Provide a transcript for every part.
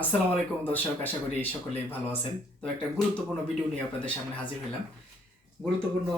আসসালামু আলাইকুম দর্শক, আশা করি সকলেই ভালো আছেন। তো একটা গুরুত্বপূর্ণ ভিডিও নিয়ে আপনাদের সামনে হাজির হলাম গুরুত্বপূর্ণ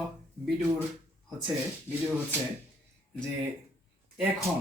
ভিডিওর হচ্ছে ভিডিও হচ্ছে যে এখন,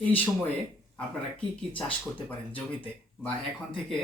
এই সময়ে আপনারা কি কি চাষ করতে পারেন জমিতে? বা এখন থেকে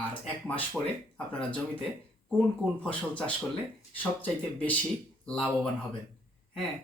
আর এক মাস পরে আপনারা জমিতে কোন কোন ফসল চাষ করলে সবচাইতে বেশি লাভবান হবেন? হ্যাঁ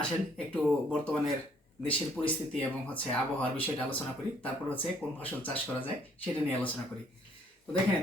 আসেন একটু বর্তমানের দেশের পরিস্থিতি এবং হচ্ছে আবহাওয়ার বিষয়টা আলোচনা করি, তারপর হচ্ছে কোন ফসল চাষ করা যায় সেটা নিয়ে আলোচনা করি। তো দেখেন,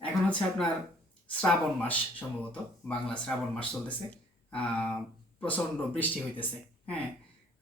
এখন হচ্ছে আপনার শ্রাবণ মাস সম্ভবত, বাংলা শ্রাবণ মাস চলতেছে। প্রচণ্ড বৃষ্টি হইতেছে হ্যাঁ?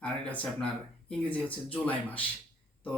আর এটা হচ্ছে আপনার ইংরেজি হচ্ছে জুলাই মাস। তো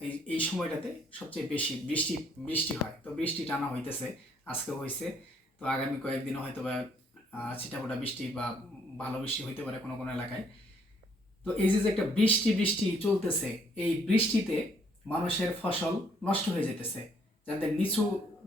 এই এই সময়টাতে সবচেয়ে বেশি বৃষ্টি বৃষ্টি হয়। তো বৃষ্টি টানা হইতেছে, আজকে হয়েছে তো আগামী কয়েকদিনও হয়তো বা ছিটাফোটা বৃষ্টি বা ভালো বৃষ্টি হইতে পারে কোনো কোনো এলাকায়। তো এই যে একটা বৃষ্টি বৃষ্টি চলতেছে, এই বৃষ্টিতে মানুষের ফসল নষ্ট হয়ে যেতেছে যাদের নিচু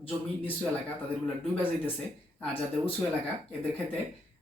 জমি, নিচু এলাকা, তাদেরগুলো ডুবে যাইতেছে। আর যাদের উঁচু এলাকা, এদের ক্ষেত্রে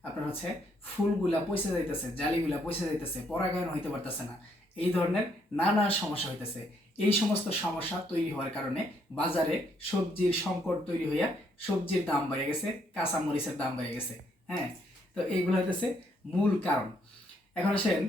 আপনার হচ্ছে ফুলগুলা পয়সা যাইতেছে, জালিগুলা পয়সা যাইতেছে, পরাগায়ন হইতে পারতেছে না। এই ধরনের নানা সমস্যা হইতেছে। এই সমস্ত সমস্যা তৈরি হওয়ার কারণে বাজারে সবজির সংকট তৈরি হইয়া সবজির দাম বেড়ে গেছে কাঁচা মরিচের দাম বেড়ে গেছে। হ্যাঁ তো এইগুলো হইতেছে মূল কারণ। এখন আসেন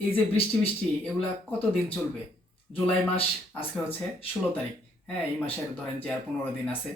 এই যে বৃষ্টি বৃষ্টি, এগুলা কতদিন চলবে? জুলাই মাস, আজকে হচ্ছে ষোলো তারিখ। হ্যাঁ এই মাসের ধরেন যে আর পনেরো দিন আছে।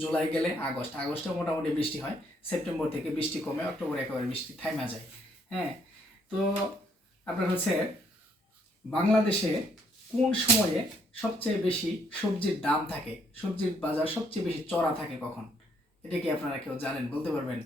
জুলাই গেলে আগস্ট। আগস্টে মোটামুটি বৃষ্টি হয়। সেপ্টেম্বর থেকে বৃষ্টি কমে, অক্টোবর একেবারে বৃষ্টি থাইমা যায়। হ্যাঁ তো আপনার হচ্ছে বাংলাদেশে কোন সময়ে সবচেয়ে বেশি সবজির দাম থাকে? সবজির বাজার সবচেয়ে বেশি চড়া থাকে কখন? এটা কি আপনারা কেউ জানেন? বলতে পারবেন?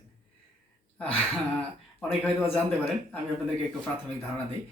অনেকে হয়তো জানতে পারেন, আমি আপনাদেরকে একটু প্রাথমিক ধারণা দিই।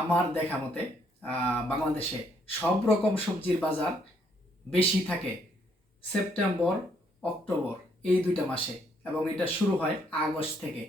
আমার দেখা মতে বাংলাদেশে সব রকম সবজির বাজার বেশি থাকে সেপ্টেম্বর, অক্টোবর, এই দুইটা মাসে। এবং এটা শুরু হয় আগস্ট থেকে।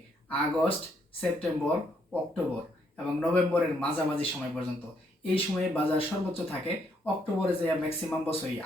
আগস্ট, সেপ্টেম্বর, অক্টোবর এবং নভেম্বরের মাঝামাঝি সময় পর্যন্ত। এই সময়ে বাজার সর্বোচ্চ থাকে অক্টোবরে যে ম্যাক্সিমাম বছরই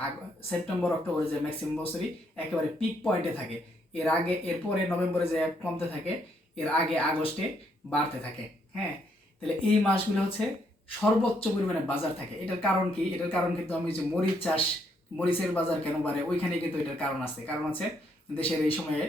সেপ্টেম্বর, অক্টোবরে যে ম্যাক্সিমাম বছরই একেবারে পিক পয়েন্টে থাকে। এর আগে, এরপরে নভেম্বরে যে কমতে থাকে এর আগে আগস্টে বাড়তে থাকে হ্যাঁ? তাহলে এই মাসগুলো হচ্ছে সর্বোচ্চ পরিমাণে বাজার থাকে। এটার কারণ কি? এটার কারণ কিন্তু আমি যে মরিচ চাষ, মরিচের বাজার কেন বাড়ে? ওইখানে কিন্তু এটার কারণ আছে। কারণ হচ্ছে দেশের এই সময়ে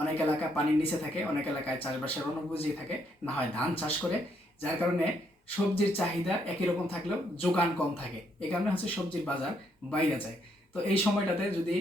অনেক এলাকা পানির নিচে থাকে, অনেক এলাকায় চাষবাসের অনুপযোগী থাকে, না হয় ধান চাষ করে, যার কারণে সবজির চাহিদা একই রকম থাকলেও যোগান কম থাকে। এই কারণে হচ্ছে সবজির বাজার বাইরে যায়। তো এই সময়টাতে যদি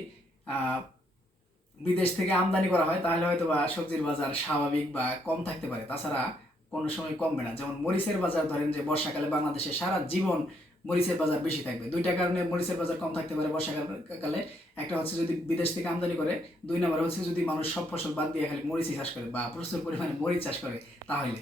বিদেশ থেকে আমদানি করা হয়, তাহলে হয়তো বা সবজির বাজার স্বাভাবিক বা কম থাকতে পারে। তাছাড়া কোনো সময় কমবে না। যেমন মরিচের বাজার ধরেন যে বর্ষাকালে বাংলাদেশে সারা জীবন মরিচের বাজার বেশি থাকবে। দুইটা কারণে মরিচের বাজার কম থাকতে পারে বর্ষাকালে। একটা হচ্ছে যদি বিদেশ থেকে আমদানি করে, দুই নম্বর হচ্ছে যদি মানুষ সব ফসল বাদ দিয়ে খালি মরিচই চাষ করে বা প্রচুর পরিমাণে মরিচ চাষ করে তাহলে।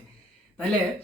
তাহলে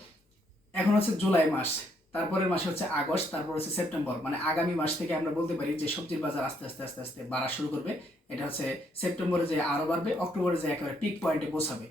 এখন হচ্ছে জুলাই মাস। তারপরের মাসে হচ্ছে আগস্ট, তারপর হচ্ছে সেপ্টেম্বর। মানে আগামী মাস থেকে আমরা বলতে পারি যে সবজির বাজার আস্তে আস্তে আস্তে আস্তে বাড়া শুরু করবে। এটা হচ্ছে সেপ্টেম্বরে যে আরও বাড়বে, অক্টোবরে যে একেবারে পিক পয়েন্টে পৌঁছাবে।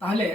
তাহলে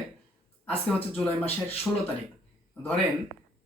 আজকে হচ্ছে জুলাই মাসের ষোলো তারিখ। ধরেন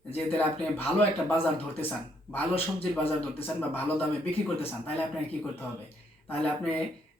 যে তাহলে আপনি ভালো একটা বাজার ধরতে চান, ভালো সবজির বাজার ধরতে চান বা ভালো দামে বিক্রি করতে চান, তাহলে আপনাকে কি করতে হবে? তাহলে আপনি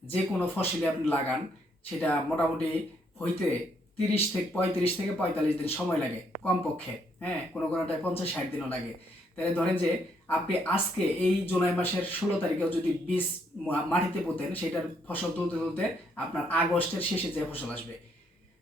যে কোনো ফসলে আপনি লাগান, সেটা মোটামুটি হইতে তিরিশ থেকে পঁয়ত্রিশ থেকে পঁয়তাল্লিশ দিন সময় লাগে কমপক্ষে। হ্যাঁ কোনো কোনোটায় পঞ্চাশ, ষাট দিনও লাগে। তাহলে ধরেন যে আপনি আজকে এই জুলাই মাসের ষোলো তারিখেও যদি বীজ মাটিতে পোতেন, সেটার ফসল তুলতে তুলতে আপনার আগস্টের শেষে যে ফসল আসবে,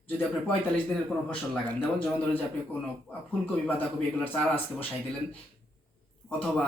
যদি আপনি পঁয়তাল্লিশ দিনের কোনো ফসল লাগান, যেমন যেমন ধরেন যে আপনি কোনো ফুলকপি, বাঁধাকপি এগুলোর চারা আজকে বসাই দিলেন, অথবা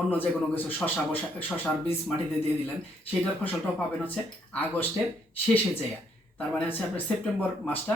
অন্য যে কোনো কিছু শশা বসা, শশার বীজ মাটিতে দিয়ে দিলেন সেইটার ফসলটাও পাবেন হচ্ছে আগস্টের শেষে যেয়া। তার মানে হচ্ছে আপনি সেপ্টেম্বর মাসটা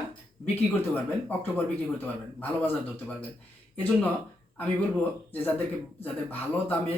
বিক্রি করতে পারবেন, অক্টোবর বিক্রি করতে পারবেন, ভালো বাজার ধরতে পারবেন। এজন্য আমি বলব যে যাদেরকে, যাদের ভালো দামে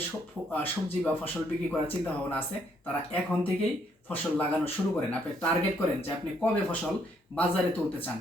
সবজি বা ফসল বিক্রি করার চিন্তা ভাবনা আছে, তারা এখন থেকেই ফসল লাগানো শুরু করেন। আপনি টার্গেট করেন যে আপনি কবে ফসল বাজারে তুলতে চান।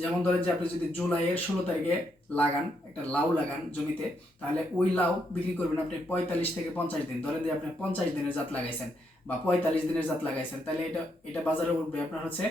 যেমন ধরেন যে আপনি যদি জুলাইয়ের ষোলো তারিখে লাগান, একটা লাউ লাগান জমিতে, তাহলে ওই লাউ বিক্রি করবেন আপনি পঁয়তাল্লিশ থেকে পঞ্চাশ দিন। ধরেন যে আপনি পঞ্চাশ দিনের জাত লাগাইছেন। বা পঁয়তাল্লিশ দিনের জাত লাগাইছেন তাহলে এটা এটা বাজারে উঠবে আপনার হচ্ছে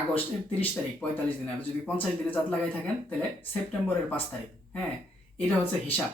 আগস্টের তিরিশ তারিখ, পঁয়তাল্লিশ দিনে। আপনি যদি পঞ্চাশ দিনে জাত লাগাই থাকেন তাহলে সেপ্টেম্বরের পাঁচ তারিখ হ্যাঁ? এটা হচ্ছে হিসাব।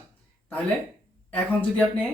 তাহলে এখন যদি আপনি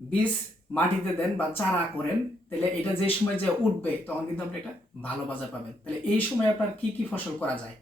বীজ মাটিতে দেন বা চারা করেন তাহলে এটা যে সময় যে উঠবে, তখন কিন্তু আপনি একটা ভালো বাজার পাবেন। তাহলে এই সময় আপনার কি কি ফসল করা যায়?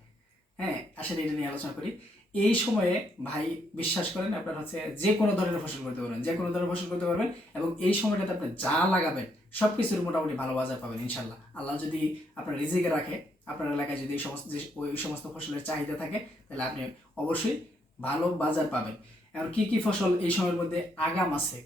হ্যাঁ আসলে এটা নিয়ে আলোচনা করি। এই সময়ে ভাই বিশ্বাস করেন আপনার হচ্ছে যে কোনো ধরনের ফসল করতে পারবেন, যে কোনো ধরনের ফসল করতে পারবেন এবং এই সময়টাতে আপনি যা লাগাবেন সব কিছুর মোটামুটি ভালো বাজার পাবেন ইনশাল্লাহ আল্লাহ যদি আপনার রিজিকে রাখে, আপনার এলাকায় যদি এই সমস্ত ওই সমস্ত ফসলের চাহিদা থাকে, তাহলে আপনি অবশ্যই ভালো বাজার পাবেন। এখন কি কি ফসল এই সময়ের মধ্যে আগাম আছে?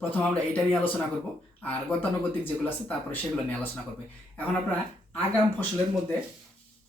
প্রথম আমরা এটা নিয়ে আলোচনা করব, আর গতানুগতিক যেগুলো আছে তারপরে সেগুলো নিয়ে আলোচনা করবে। এখন আপনারা আগাম ফসলের মধ্যে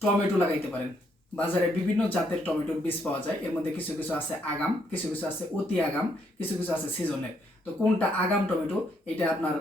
টমেটো লাগাইতে পারেন বাজারে বিভিন্ন জাতের টমেটোর বীজ পাওয়া যায়। এর মধ্যে কিছু কিছু আছে আগাম, কিছু কিছু আছে অতি আগাম, কিছু কিছু আছে সিজনের। তো কোনটা আগাম টমেটো, এটা আপনার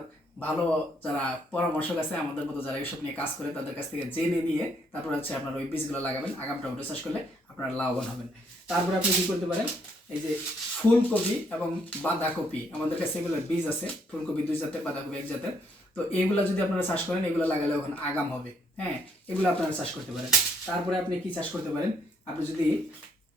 ভালো যারা পরামর্শক আছে, আমাদের মতো যারা এসব নিয়ে কাজ করে, তাদের কাছ থেকে জেনে নিয়ে তারপর হচ্ছে আপনার ওই বীজগুলো লাগাবেন। আগাম টমেটো চাষ করলে আপনার লাভবান হবেন। তারপরে আপনি কি করতে পারেন, এই যে ফুলকপি এবং বাঁধাকপি, আমাদের কাছে এগুলোর বীজ আছে, ফুলকপি দুই জাতের, বাঁধাকপি এক জাতের। তো এইগুলো যদি আপনারা চাষ করেন, এগুলো লাগালে ওখানে আগাম হবে। হ্যাঁ এগুলো আপনারা চাষ করতে পারেন। তারপরে আপনি কি চাষ করতে পারেন? আপনি যদি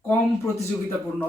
কম প্রতিযোগিতাপূর্ণ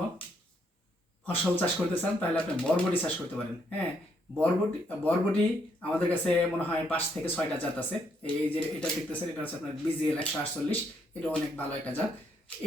ফসল চাষ করতে চান, তাহলে আপনি বরবটি চাষ করতে পারেন। হ্যাঁ বরবটি বরবটি আমাদের কাছে মনে হয় পাঁচ থেকে ছয়টা জাত আছে। এই যে এটা দেখতেছেন, এটা হচ্ছে আপনার বিজিএল একশো আটচল্লিশ। এটা অনেক ভালো একটা জাত।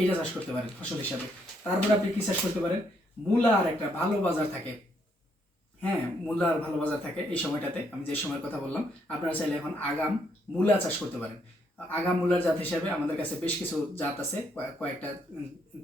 এইটা চাষ করতে পারেন ফসল হিসাবে। তারপরে আপনি কি চাষ করতে পারেন? মূলার একটা ভালো বাজার থাকে। হ্যাঁ মূলার ভালো বাজার থাকে এই সময়টাতে। আমি যে সময়ের কথা বললাম, আপনারা চাইলে এখন আগাম মূলা চাষ করতে পারেন। আগাম মূলার জাত হিসাবে আমাদের কাছে বেশ কিছু জাত আছে কয়েকটা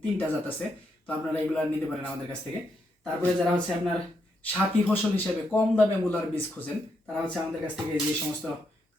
তিনটা জাত আছে। তো আপনারা এগুলো নিতে পারেন আমাদের কাছ থেকে। তারপরে যারা হচ্ছে আপনার সাথী ফসল হিসেবে কম দামে মূলার বীজ খোঁজেন, তারা হচ্ছে আমাদের কাছ থেকে যে সমস্ত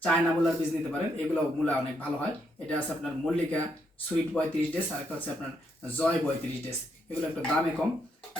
চায়না মূলার বীজ নিতে পারেন এগুলো মূলা অনেক ভালো হয়। এটা আছে আপনার মল্লিকা সুইট পঁয়ত্রিশ ডেস আর একটা হচ্ছে আপনার জয় পঁয়ত্রিশ ডেস। এগুলো একটু দামে কম।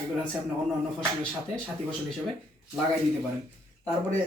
এগুলো হচ্ছে আপনার অন্য অন্য ফসলের সাথে সাথী ফসল হিসেবে লাগাই দিতে পারেন। তারপরে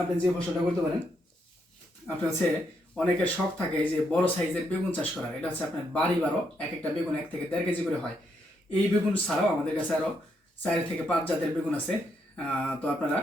আপনি যে ফসলটা করতে পারেন, আপনি হচ্ছে অনেকের শখ থাকে যে বড় সাইজের বেগুন চাষ করার। এটা হচ্ছে আপনার বাড়ি বারো, এক একটা বেগুন এক থেকে দেড় কেজি করে হয়। এই বেগুন ছাড়াও আমাদের কাছে আরও চার থেকে পাঁচ জাতের বেগুন আছে। তো আপনারা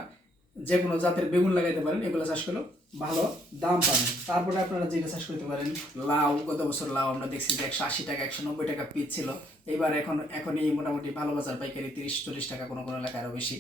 যে কোনো জাতের বেগুন লাগাইতে পারেন, এগুলো চাষ করলেও ভালো দাম পাবেন। তারপরে আপনারা যেটা চাষ করতে পারেন, লাউ, গত বছর লাউ আমরা দেখছি যে একশো আশি টাকা, একশো নব্বই টাকা পিস ছিল। এবার এখন, এখনই মোটামুটি ভালো বাজার পাইকারি তিরিশ, চল্লিশ টাকা কোনো কোনো এলাকায় আরও বেশি।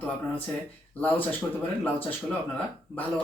তো আপনারা হচ্ছে লাউ চাষ করতে পারেন। লাউ চাষ করলেও আপনারা ভালো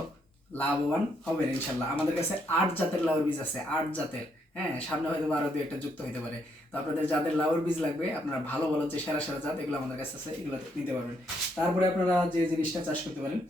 লাভবান হবেন ইনশাল্লাহ আমাদের কাছে আট জাতের লাউর বীজ আছে, আট জাতের। হ্যাঁ সামনে হয়তো আরও দু একটা যুক্ত হতে পারে। তো আপনাদের যাদের লাউর বীজ লাগবে, আপনারা ভালো ভালো যে সেরা সেরা জাত, এগুলো আমাদের কাছে আছে, এগুলো নিতে পারবেন। তারপরে আপনারা যে জিনিসটা চাষ করতে পারেন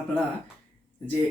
আপনারা যে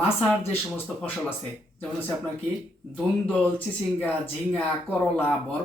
মাছার যে সমস্ত ফসল আছে, যেমন হচ্ছে আপনার কি, দুন্দল, চিচিঙ্গা ঝিঙ্গা করলা, বর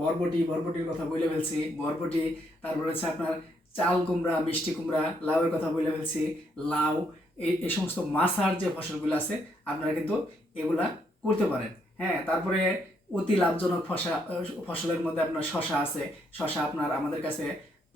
বরবটি, বরবটির কথা বলে ফেলছি, বরবটি, তারপরে হচ্ছে আপনার চাল কুমড়া, মিষ্টি কুমড়া, লাউয়ের কথা বলে ফেলছি, লাউ এই এই সমস্ত মাছার যে ফসলগুলো আছে, আপনারা কিন্তু এগুলা করতে পারেন। হ্যাঁ তারপরে অতি লাভজনক ফসা, ফসলের মধ্যে আপনার শশা আছে। শশা আপনার আমাদের কাছে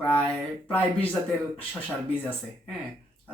প্রায় প্রায় বিশ জাতের শশার বীজ আছে। হ্যাঁ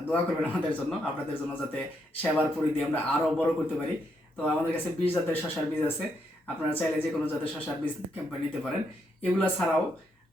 দোয়া করবেন আমাদের জন্য, আপনাদের জন্য যাতে সেবার পরিধি আমরা আরও বড় করতে পারি। তো আমাদের কাছে বিশ জাতের শশার বীজ আছে। আপনারা চাইলে যে কোনো জাতের শশার বীজ ক্যাম্পে নিতে পারেন। এগুলো ছাড়াও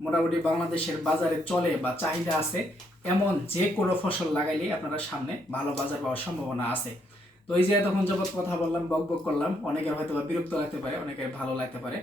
মোটামুটি বাংলাদেশের বাজারে চলে বা চাহিদা আছে, এমন যে কোনো ফসল লাগাইলে আপনারা সামনে ভালো বাজার পাওয়ার সম্ভাবনা আছে। তো এই যে তখন যাবৎ কথা বললাম, বক বক করলাম, অনেকের হয়তো বা বিরক্ত লাগতে পারে, অনেকের ভালো লাগতে পারে।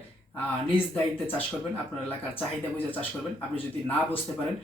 নিজ দায়িত্বে চাষ করবেন, আপনার এলাকার চাহিদা বুঝে চাষ করবেন। আপনি যদি না বুঝতে পারেন,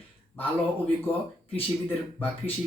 ভালো অভিজ্ঞ কৃষিবিদের বা কৃষি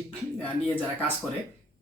নিয়ে যারা কাজ করে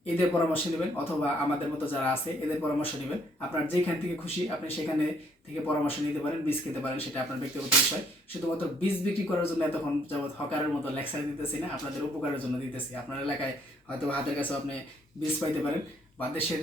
এদের পরামর্শ নেবেন অথবা আমাদের মতো যারা আছে, এদের পরামর্শ নেবেন। আপনার যেখান থেকে খুশি আপনি সেখানে থেকে পরামর্শ নিতে পারেন, বীজ খেতে পারেন, সেটা আপনার ব্যক্তিগত বিষয়। শুধুমাত্র বীজ বিক্রি করার জন্য এতক্ষণ যাবৎ হকারের মতো লেকচার দিতেছি না, আপনাদের উপকারের জন্য দিতেছি। আপনার এলাকায় হয়তো হাতের কাছে আপনি বীজ পাইতে পারেন বা দেশের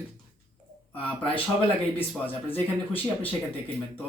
প্রায় সব এলাকায় বীজ পাওয়া যায়। আপনি যেখানে খুশি আপনি সেখান থেকে কিনবেন। তো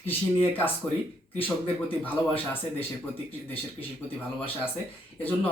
কৃষি নিয়ে কাজ করি, কৃষকদের প্রতি ভালোবাসা আছে, দেশের প্রতি, দেশের কৃষির প্রতি ভালোবাসা আছে। এজন্য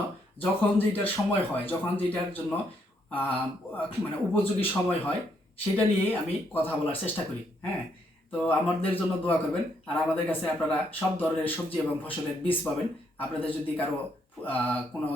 যখন যেটার সময় হয়, যখন যেটার জন্য মানে উপযোগী সময় হয়, সেটা নিয়ে আমি কথা বলার চেষ্টা করি হ্যাঁ? তো আমাদের জন্য দোয়া করবেন। আর আমাদের কাছে আপনারা সব ধরনের সবজি এবং ফসলের বীজ পাবেন। আপনাদের যদি কারও কোনো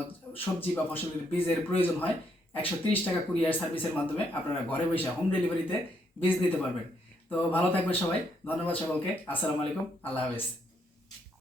সবজি বা ফসলের বীজের প্রয়োজন হয়, একশো টাকা কুরিয়ার সার্ভিসের মাধ্যমে আপনারা ঘরে বসে হোম ডেলিভারিতে বীজ নিতে পারবেন। তো ভালো থাকবে সবাই। ধন্যবাদ সকলকে। আসসালামু আলাইকুম। আল্লাহ হাফেজ।